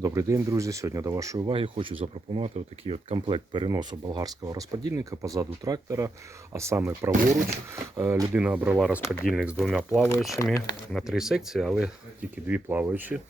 Добрий день, друзі. Сьогодні до вашої уваги хочу запропонувати такий от комплект переносу болгарського розподільника позаду трактора, а саме праворуч. Е, Людина обрала розподільник з двома плаваючими на три секції, але тільки дві плаваючі.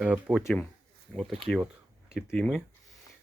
Е, Потім отакі от кити ми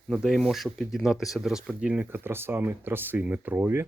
надаємо, щоб під'єднатися до розподільника трасами. Траси метрові,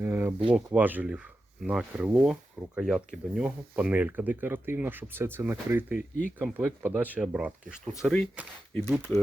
Е, блок важелів на крило, рукоятки до нього, панелька декоративна, щоб все це накрити, і комплект подачі обратки. Штуцери йдуть е,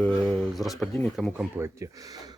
з розподільником у комплекті.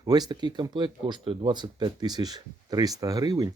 Весь такий комплект коштує 25 тисяч 300 гривень.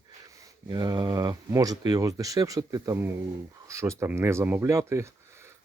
Е, можете його здешевшити, там, щось там не замовляти.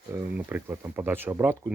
Е, Наприклад, там подачу обратку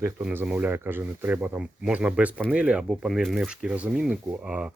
дехто не замовляє, каже, не треба там можна без панелі або панель не в шкірозаміннику, а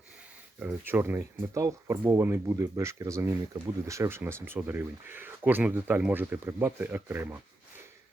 чорний метал фарбований буде без шкірозамінника, буде дешевше на 700 гривень. Кожну деталь можете придбати окремо.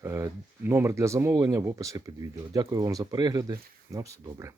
Е, Номер для замовлення в описі під відео. Дякую вам за перегляди. На все добре.